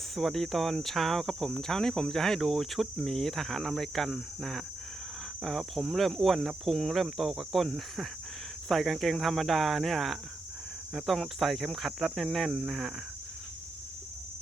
สวัสดีตอนเช้าครับผม เช้านี้ผมจะให้ดูชุดหมีทหารอเมริกันนะฮะผมเริ่มอ้วนนะพุงเริ่มโตกว่าก้น ใส่กางเกงธรรมดาเนี่ยต้องใส่เข็มขัดรัดแน่นๆนะฮะ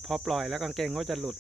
พอปล่อยแล้วกางเกงก็จะหลุด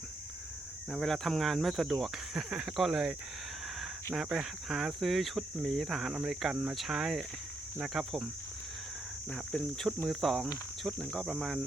นะเวลาทำงานไม่สะดวก ก็เลยนะไปหาซื้อชุดหมีทหารอเมริกันมาใช้นะครับผมนะเป็นชุดมือสอง ชุดหนึ่งก็ประมาณ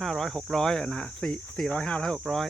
ห้าร้อยหกร้อยนะฮะสี่สี่ร้อยห้าร้อยหกร้อย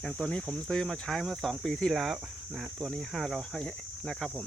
อย่างตัวนี้ผมซื้อมาใช้เมื่อสองปีที่แล้วนะตัวนี้ห้าร้อยนะครับผม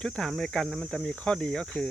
ชุดฐานอเมริกันนะมันจะมีข้อดีก็คือ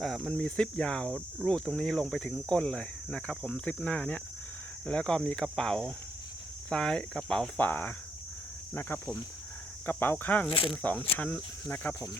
เอ่อมันมีซิปยาวรูดตรงนี้ลงไปถึงก้นเลยนะครับ ผมซิปหน้าเนี้ยแล้วก็มีกระเป๋าซ้ายกระเป๋าฝานะครับ ผมกระเป๋าข้างเนี่ยเป็นสองชั้นนะครับ ผม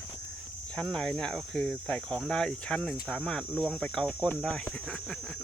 ชั้นในเนี่ยก็คือใส่ของได้อีกชั้นหนึ่งสามารถลวงไปเกาก้นได้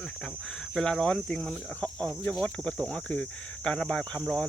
นะครับเวลาร้อนจริงมันเขาเอ่อวัตถุประสงค์ก็คือ การระบายความร้อน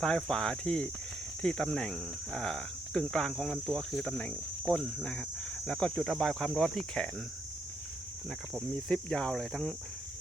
ซ้ายฝาที่ที่ตำแหน่งอ่ากึ่งกลางของลำตัวคือตำแหน่งก้นนะครับแล้วก็จุดระบายความร้อนที่แขนนะครับผมมีซิปยาวเลยทั้ง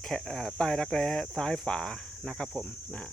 แขใต้รักแร้ซ้ายฝานะครับผมนะ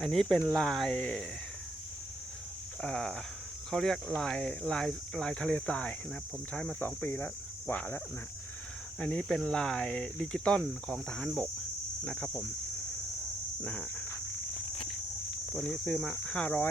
อันนี้เป็นลายอ่อ เขาเรียกลายลายลายทะเลทรายนะผมใช้มาสองปีแล้วกว่าแล้วนะอันนี้เป็นลายดิจิตอลของทหารบกนะครับผมนะฮะตัวนี้ซื้อมา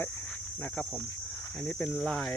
500นะครับผมอันนี้เป็นลาย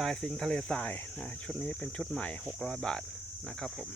ลายสิงทะเลทรายนะชุดนี้เป็นชุดใหม่ 600 บาทนะครับผม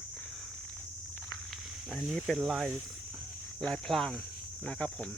อันนี้เป็นลายลายพลางนะครับผม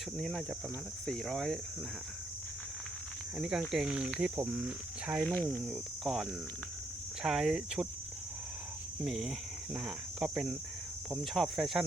ชุดนี้น่าจะประมาณสัก400นะฮะ อันนี้กางเกงที่ผมใช้นุ่งอยู่ก่อนใช้ชุดหมีนะฮะก็เป็นผมชอบแฟชั่น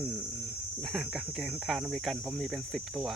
กางเกงทารอเมริกัน ผมมีเป็นสิบตัว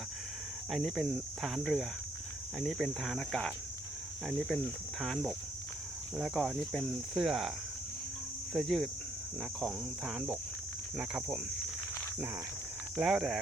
อันนี้เป็นฐานเรือ อันนี้เป็นฐานอากาศ อันนี้เป็นฐานบก แล้วก็อันนี้เป็นเสื้อเสื้อยืดนะของฐานบกนะครับผมนะฮะแล้วแต่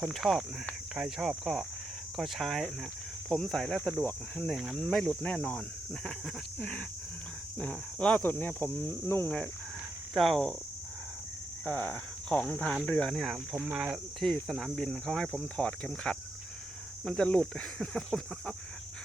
คนชอบนะใครชอบก็ก็ใช้นะ ผมใส่แล้วสะดวกหนึ่งมันไม่หลุดแน่นอนนะฮะล่าสุดเนี่ยผมนุ่งเจ้าออของฐานเรือเนี่ย ผมมาที่สนามบินเขาให้ผมถอดเข็มขัด มันจะหลุด ผม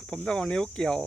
ผมต้องเอานิ้วเกี่ยว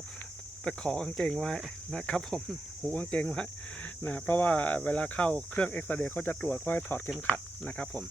ตะขอกางเกงไว้นะครับ ผมหูกางเกงไว้นะเพราะว่าเวลาเข้าเครื่องเอ็กซเรย์เขาจะตรวจเขาให้ถอดเข็มขัดนะครับ ผม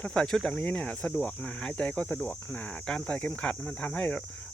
ถ้าใส่ชุดอย่างนี้เนี่ยสะดวกนะหายใจก็สะดวกนะการใส่เข็มขัดมันทำให้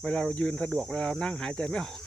เวลาเรายืนสะดวกเวลาเรานั่งหายใจไม่ออก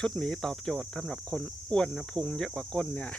ชุดหมีตอบโจทย์สำหรับคนอ้วนนะพุงเยอะกว่าก้นเนี่ย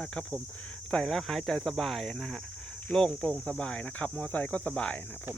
นะครับผมใส่แล้วหายใจสบายนะฮะโล่งโปร่งสบายนะขับมอไซค์ก็สบายนะผม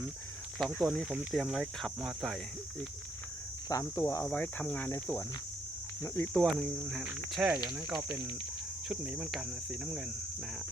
สองตัวนี้ผมเตรียมไว้ขับมอไซค์อีกสามตัวเอาไว้ทำงานในสวน อีกตัวหนึ่งนะฮะแช่อยู่นั้นก็เป็นชุดหมีเหมือนกันสีน้ำเงินนะฮะ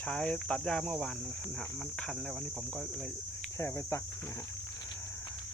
ใช้ตัดหญ้าเมื่อวานนะฮะมันคันแล้ววันนี้ผมก็เลยแช่ไว้ซักนะฮะ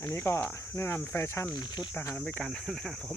อันนี้ก็แนะนำแฟชั่นชุดทหารอเมริกันนะผม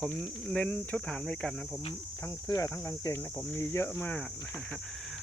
ผมเน้นชุดทหารอเมริกันนะผมทั้งเสื้อทั้งกางเกงนะผมมีเยอะมากนะฮะ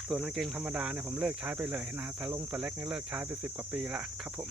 ส่วนกางเกงธรรมดาเนี่ยผมเลิกใช้ไปเลยนะแต่ลงแต่เล็กเนี่ยเลิกใช้ไปสิบกว่าปีละครับผม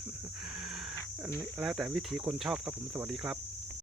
อันนี้แล้วแต่วิถีคนชอบครับผมสวัสดีครับ